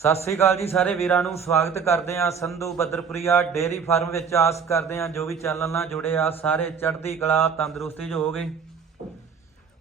ਸਤਿ ਸ੍ਰੀ ਅਕਾਲ ਜੀ ਸਾਰੇ ਵੀਰਾਂ ਨੂੰ, ਸਵਾਗਤ ਕਰਦੇ ਆ ਸੰਧੂ ਬੱਦਰਪੁਰੀਆ ਡੇਅਰੀ ਫਾਰਮ ਵਿੱਚ। ਆਸ ਕਰਦੇ ਆ ਜੋ ਵੀ ਚੈਨਲ ਨਾਲ ਜੁੜੇ ਆ, ਸਾਰੇ ਚੜ੍ਹਦੀ ਕਲਾ, ਤੰਦਰੁਸਤੀ ਚ ਹੋਗੇ।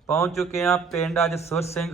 ਪਹੁੰਚ ਚੁੱਕੇ ਆ ਪਿੰਡ ਅੱਜ ਸੁਰ ਸਿੰਘ,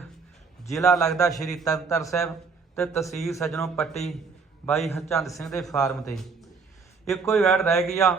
ਜ਼ਿਲ੍ਹਾ ਲੱਗਦਾ ਸ਼੍ਰੀ ਤਰਨਤਾਰਨ ਸਾਹਿਬ ਤੇ ਤਹਿਸੀਲ ਸਜਣੋਂ ਪੱਟੀ ਬਾਈ ਹਰਚੰਦ ਸਿੰਘ ਦੇ ਫਾਰਮ ਤੇ। ਇੱਕੋ ਹੀ ਵੈੜ ਰਹਿ ਗਈ ਆ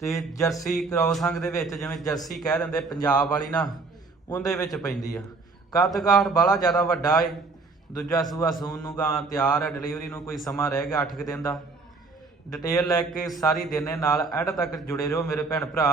ਤੇ ਜਰਸੀ ਕ੍ਰੋਸ ਅੰਗ ਦੇ ਵਿੱਚ, ਜਿਵੇਂ ਜਰਸੀ ਕਹਿ ਦਿੰਦੇ, ਪੰਜਾਬ ਵਾਲੀ ਨਾ, ਉਹਦੇ ਵਿੱਚ ਪੈਂਦੀ ਆ। ਕੱਦ ਕਾਠ ਬਾਲਾ ਜ਼ਿਆਦਾ ਵੱਡਾ ਏ। ਦੂਜਾ ਸੂਆ ਸੂਨ ਨੂੰ ਗਾਂ ਤਿਆਰ ਹੈ ਡਿਲੀਵਰੀ ਨੂੰ ਕੋਈ ਸਮਾਂ ਰਹਿ ਗਿਆ 8 ਕੁ ਦਿਨ ਦਾ। ਡਿਟੇਲ ਲੈ ਕੇ ਸਾਰੀ ਦਿਨੇ ਨਾਲ ਐਡ ਤੱਕ ਜੁੜੇ ਰਹੋ ਮੇਰੇ ਭੈਣ ਭਰਾ।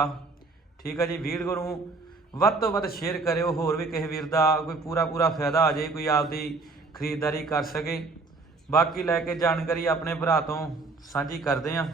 ਠੀਕ ਹੈ ਜੀ ਵੀਡੀਓ ਨੂੰ ਵੱਧ ਤੋਂ ਵੱਧ ਸ਼ੇਅਰ ਕਰਿਓ ਹੋਰ ਵੀ ਕਿਸੇ ਵੀਰ ਦਾ ਕੋਈ ਪੂਰਾ ਪੂਰਾ ਫਾਇਦਾ ਆ ਜਾਏ ਕੋਈ ਆਪਦੀ ਖਰੀਦਦਾਰੀ ਕਰ ਸਕੇ। ਬਾਕੀ ਲੈ ਕੇ ਜਾਣਕਾਰੀ ਆਪਣੇ ਭਰਾ ਤੋਂ ਸਾਂਝੀ ਕਰਦੇ ਆਂ।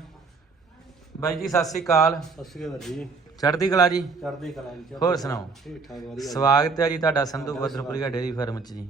ਬਾਈ ਜੀ ਸਤਿ ਸ੍ਰੀ ਅਕਾਲ। ਸਤਿ ਸ਼੍ਰੀ ਅਕਾਲ ਜੀ। ਚੜ੍ਹਦੀ ਕਲਾ ਜੀ? ਚੜ੍ਹਦੀ ਕਲਾ ਜੀ ਹੋਰ ਸੁਣਾਓ? ਠੀਕ ਠਾਕ ਵਧੀਆ ਸਵਾਗਤ ਹੈ ਜੀ ਤੁਹਾਡਾ ਸੰਧੂ ਬਦਰਪੁਰੀਆ ਡੇਅਰੀ ਫਾਰਮ ਚ ਜੀ।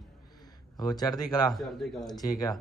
ਉਹ ਚੜ੍ਹਦੀ ਕਲਾ? ਚੜ੍ਹਦੀ ਕਲਾ ਜੀ। ਠੀਕ ਆ।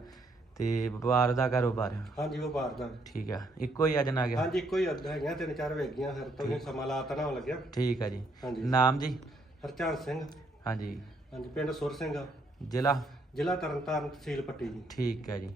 ਤੇ ਵਪਾਰ ਦਾ ਕਾਰੋਬਾਰ? ਹਾਂਜੀ ਵਪਾਰ ਦਾ। ਠੀਕ ਆ। ਇੱਕੋ ਹੀ ਅੱਜ ਨਾ ਗਿਆ? ਹਾਂਜੀ ਇੱਕੋ ਹੀ ਅੱਧਾ ਹੈਗੀਆਂ ਤਿੰਨ ਚਾਰ ਵੇਗੀਆਂ ਫਿਰ ਤੁਸੀਂ ਸਮਾਂ ਲਾਤਾ ਨਾ ਲੱਗਿਆ। ਠੀਕ ਆ ਜੀ। ਨਾਮ ਜੀ? ਹਰਚਾਨ ਸਿੰਘ। ਹਾਂਜੀ। ਹਾਂਜੀ ਪਿੰਡ ਸੁਰ ਸਿੰਘ। ਜ਼ਿਲ੍ਹਾ? ਜ਼ਿਲ੍ਹਾ ਤਰਨਤਾਰਨ ਤਹਿਸੀਲ ਪੱਟੀ ਜੀ। ਠੀਕ ਹੈ ਜੀ।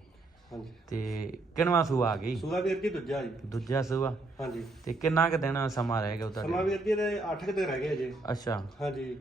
ਹਾਂਜੀ। ਤੇ ਕਿੰਨਵਾਂ ਸੂਆ ਆ ਗਈ? ਸੂਆ ਵੀਰ ਜੀ ਦੂਜਾ ਜੀ। ਦੂਜਾ ਸੂਆ? ਹਾਂਜੀ। ਤੇ ਕਿੰਨਾ ਕੁ ਦਿਨ ਸਮਾਂ ਰਹਿ ਗਿਆ ਉਹ ਸਮਾਂ ਵੀਰ ਜੀ ਦੇ 8 ਕੁ ਦਿਨ ਰਹਿ ਗਏ ਅਜੇ। ਅੱਛਾ। ਹਾਂਜੀ।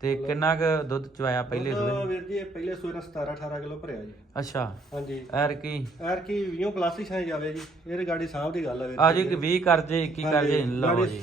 ਤੇ ਕਿੰਨਾ ਕੁ ਦੁੱਧ ਚਵਾਇਆ ਪਹਿਲੇ ਸੂਏ ਵੀਰ ਜੀ ਇਹ ਪਹਿਲੇ ਸੂਏ ਨਾਲ 17 18 ਕਿਲੋ ਭਰਿਆ ਜੀ। ਅੱਛਾ। ਹਾਂਜੀ। ਐਰ ਕੀ ਐਰ ਕੀ 20 ਪਲੱਸ ਹੀ ਛਾਈ ਜਾਵੇ ਜੀ। ਇਹ ਗਾੜੀ ਸਾਹਿਬ ਦੀ ਗੱਲ ਆ ਵੀਰ ਆ ਜੀ 20 ਕਰ ਜੇ 21 ਕਰ ਜੇ ਲਓ ਜੀ।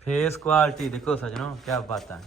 ਫੇਸ ਕੁਆਲਿਟੀ ਦੇਖੋ ਸਜਣੋ ਕੀ ਬਾਤਾਂ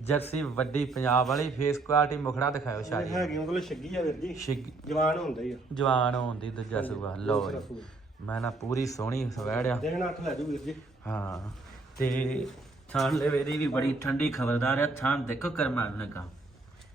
ਜਰਸੀ ਵੱਡੀ ਪੰਜਾਬ ਵਾਲੀ ਫੇਸ ਕੁਆਲਿਟੀ ਮੁਖੜਾ ਇਹ ਸ਼ਾਰੀ ਹੈਗੀ ਮਤਲਬ ਛੱਗੀ ਆ ਵੀਰ ਜੀ। ਛਿੱਗ ਜਵਾਨ ਹੁੰਦਾ ਹੀ ਆ। ਜਵਾਨ ਹੋਣ ਦੀ ਦੂਜਾ ਸੂਆ ਲਓ ਜੀ। ਮੈਂ ਨਾ ਪੂਰੀ ਸੋਹਣੀ ਸਵੈੜਿਆ ਦੇਣ ਅੱਠ ਲੈ ਜੂ ਵੀਰ ਜੀ। ਹਾਂ ਤੇ ਥਾਣ ਲਵੇ ਦੀ ਵੀ ਬੜੀ ਠੰਡੀ ਖਬਰਦਾਰ ਹੈ ਥਾਣ ਦੇਖੋ ਕਰਮਾਨ ਲਗਾ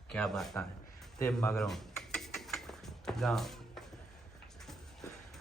ਕੀ ਬਾਤਾਂ ਨੇ। ਤੇ ਮਗਰੋਂ ਜਾਂ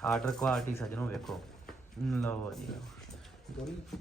ਆਰਡਰ ਕੁਆਲਿਟੀ ਸਜਣੋ ਵੇਖੋ। ਲਓ ਜੀ।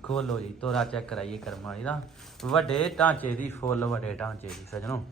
ਖੋਲੋ ਜੀ, ਤੋਰਾ ਚੈੱਕ ਕਰਾਈਏ ਕਰਮਾਂ ਵਾਲੀ ਦਾ ਵੱਡੇ ਢਾਂਚੇ ਦੀ, ਫੁੱਲ ਵੱਡੇ ਢਾਂਚੇ ਦੀ ਸਜਣੋ।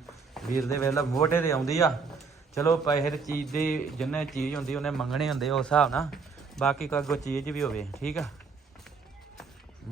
ਵੀਰ ਦੇ ਵੇਲੇ ਮੋਢੇ ਤੇ ਆਉਂਦੀ ਆ। ਚਲੋ ਪੈਸੇ ਦੀ ਚੀਜ਼ ਦੀ, ਜਿੰਨੇ ਚੀਜ਼ ਹੁੰਦੀ, ਉਹਨੇ ਮੰਗਣੇ ਹੁੰਦੇ ਉਸ ਹਿਸਾਬ ਨਾਲ। ਬਾਕੀ ਕੋਈ ਅੱਗੋਂ ਚੀਜ਼ ਵੀ ਹੋਵੇ, ਠੀਕ ਆ?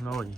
ਲਓ ਜੀ।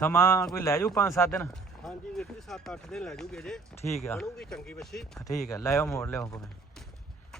ਸਮਾਂ ਕੋਈ ਲੈ ਜਾਊ 5-7 ਦਿਨ? ਹਾਂਜੀ ਵੀਰ ਜੀ 7-8 ਦਿਨ ਲੈ ਜੂਗੇ ਜੇ। ਠੀਕ ਆ। ਬਣੂਗੀ ਚੰਗੀ ਬੱਛੀ ਠੀਕ ਆ ਲੈ ਆਓ ਮੋੜ ਲਿਆਓ ਭਾਵੇਂ।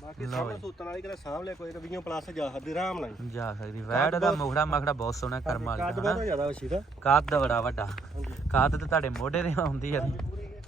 ਬਾਕੀ ਲਓ ਸਾਹਮਣੇ ਜੀ। ਸੂਤਣ ਵਾਲੀ ਕਿਹੜਾ ਸਾਂਭ ਲੈ ਕੋਈ 20 ਪਲੱਸ ਜਾ ਹੱਦੀ ਆਰਾਮ ਨਾਲ। ਜਾ ਸਕਦੀ ਵੈੜ ਦਾ ਮੁਖੜਾ ਮਖੜਾ ਬਹੁਤ ਸੋਹਣਾ ਕਰਮ ਵਾਲੀ ਕੱਦ ਬਹੁਤ ਜ਼ਿਆਦਾ ਬੱਛੀ ਦਾ। ਕੱਦ ਬੜਾ ਵੱਡਾ। ਹਾਂਜੀ। ਕੱਦ ਤੇ ਤੁਹਾਡੇ ਮੋਢੇ ਤੇ ਆਉਂਦੀ ਆ ਪੂਰੀ ਹੈ।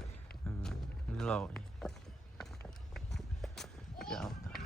ਹਮ, ਲਓ ਜੀ। ਕਿਆ ਬਾਤ ਆ।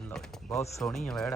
ਲਓ ਜੀ, ਬਹੁਤ ਸੋਹਣੀ ਹੈ ਵੈੜ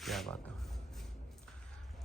ਕੀ ਬਾਤ ਆ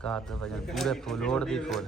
ਕੱਦ ਵਜਨ ਪੂਰੇ ਫੁੱਲ ਓੜ ਦੀ ਫੁੱਲ।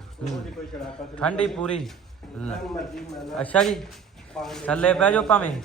ਠੰਡੀ ਪੂਰੀ। ਲੈ। ਲਾ- ਅੱਛਾ ਜੀ। ਦੇ- ਥੱਲੇ ਬਹਿ ਜਾਓ ਭਾਵੇਂ।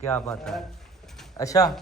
ਕੀ ਬਾਤ ਹੈ। ਅੱਛਾ।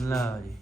ਲਓ ਜੀ।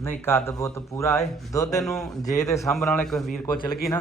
ਨਹੀਂ ਕੱਦ ਬੁੱਤ ਪੂਰਾ ਏ ਦੁੱਧ ਇਹਨੂੰ ਜੇ ਤੇ ਸਾਂਭਣ ਵਾਲੇ ਕੋਈ ਵੀਰ ਕੋ ਚਲ ਗਈ ਨਾ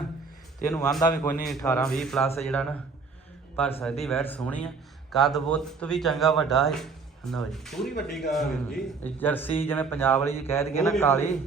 ਤੇ ਇਹਨੂੰ ਆਂਦਾ ਵੀ ਕੋਈ ਨਹੀਂ 18 20 ਪਲੱਸ ਜਿਹੜਾ ਨਾ ਭਰ ਸਕਦੀ ਵੈਟ ਸੋਹਣੀ ਆ। ਕੱਦ ਬੁੱਤ ਵੀ ਚੰਗਾ ਵੱਡਾ ਏ ਲਓ ਜੀ। ਪੂਰੀ ਵੱਡੀ ਗਾਂ ਵੀਰ ਜੀ। ਜਰਸੀ ਜਿਵੇਂ ਪੰਜਾਬ ਵਾਲੀ ਜੀ ਕਹਿ ਦਈਏ ਨਾ ਕਾਲੀ।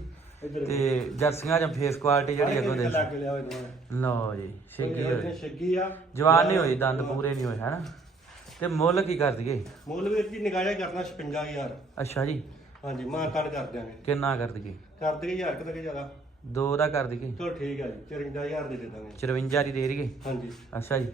ਤੇ ਜਰਸੀਆਂ ਜਾਂ ਫੇਸ ਕੁਆਲਿਟੀ ਜਿਹੜੀ ਅੱਗੋਂ ਦੇ ਲਓ ਜੀ ਛੇਕੀ ਹੋਈ। ਛੱਗੀ ਆ। ਜਵਾਨ ਨਹੀਂ ਹੋਈ ਦੰਦ ਪੂਰੇ ਨਹੀਂ ਹੋਏ ਹੈਨਾ? ਤੇ ਮੁੱਲ ਕੀ ਕਰ ਦਈਏ? ਮੁੱਲ ਵੀਰ ਜੀ ਨਿਗਾਹਿਆ ਕਰਨਾ 56000 ਅੱਛਾ ਜੀ। ਹਾਂਜੀ ਮਾਂ ਕਾਰਡ ਕਰ ਦਿਆਂਗੇ। ਕਿੰਨਾ ਕਰ ਦਈਏ? ਕਰ ਦਈਏ ਹਜ਼ਾਰ ਕਿਤੇ ਕਿ ਜ਼ਿਆਦਾ? ਦੋ ਦਾ ਕਰ ਦਈਏ। ਚਲੋ ਠੀਕ ਹੈ ਜੀ 54000 ਦੇ ਦੇ ਦਾਂਗੇ। 54 ਦੀ ਦੇ ਰਹੀਏ ਹਾਂਜੀ। ਅੱਛਾ ਜੀ।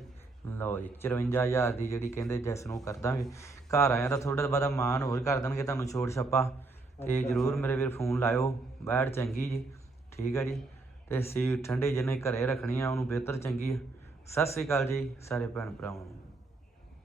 ਲਓ ਜੀ 54000 ਦੀ ਜਿਹੜੀ ਕਹਿੰਦੇ ਜੈਸ ਨੂੰ ਕਰ ਦਾਂਗੇ। ਘਰ ਆਇਆ ਤਾਂ ਥੋੜਾ ਬਾਅਦ ਮਾਨ ਹੋਰ ਕਰ ਦੇਣਗੇ ਤੁਹਾਨੂੰ ਛੋੜ ਛੱਪਾ ਤੇ ਜਰੂਰ ਮੇਰੇ ਵੀਰ ਫੋਨ ਲਾਇਓ ਬੈੜ ਚੰਗੀ ਜੀ, ਠੀਕ ਹੈ ਜੀ। ਤੇ ਸੀ ਠੰਡੇ ਜਿਹਨੇ ਘਰੇ ਰੱਖਣੀ ਆ, ਉਹਨੂੰ ਬਿਹਤਰ ਚੰਗੀ ਆ। ਸਤਿ ਸ੍ਰੀ ਅਕਾਲ ਜੀ, ਸਾਰੇ ਭੈਣ ਭਰਾਵਾਂ ਨੂੰ।